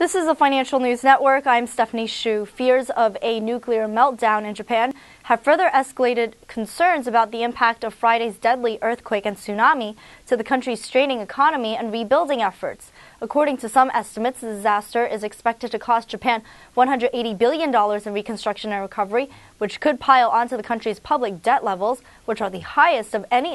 This is the Financial News Network. I'm Stephanie Shu. Fears of a nuclear meltdown in Japan have further escalated concerns about the impact of Friday's deadly earthquake and tsunami to the country's straining economy and rebuilding efforts. According to some estimates, the disaster is expected to cost Japan $180 billion in reconstruction and recovery, which could pile onto the country's public debt levels, which are the highest of any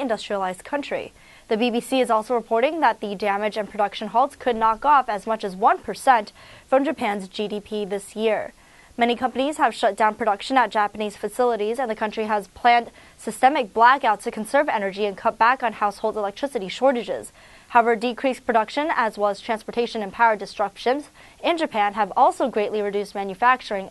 industrialized country. The BBC is also reporting that the damage and production halts could knock off as much as 1% from Japan's GDP this year. Many companies have shut down production at Japanese facilities, and the country has planned systemic blackouts to conserve energy and cut back on household electricity shortages. However, decreased production as well as transportation and power disruptions in Japan have also greatly reduced manufacturing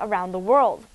around the world.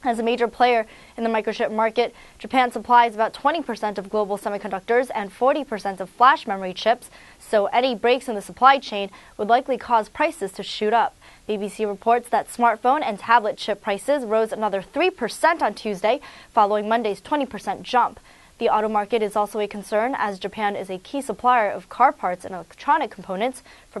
As a major player in the microchip market, Japan supplies about 20% of global semiconductors and 40% of flash memory chips, so any breaks in the supply chain would likely cause prices to shoot up. BBC reports that smartphone and tablet chip prices rose another 3% on Tuesday, following Monday's 20% jump. The auto market is also a concern as Japan is a key supplier of car parts and electronic components for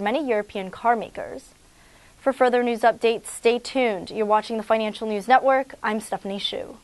many European car makers. For further news updates, stay tuned. You're watching the Financial News Network. I'm Stephanie Shu.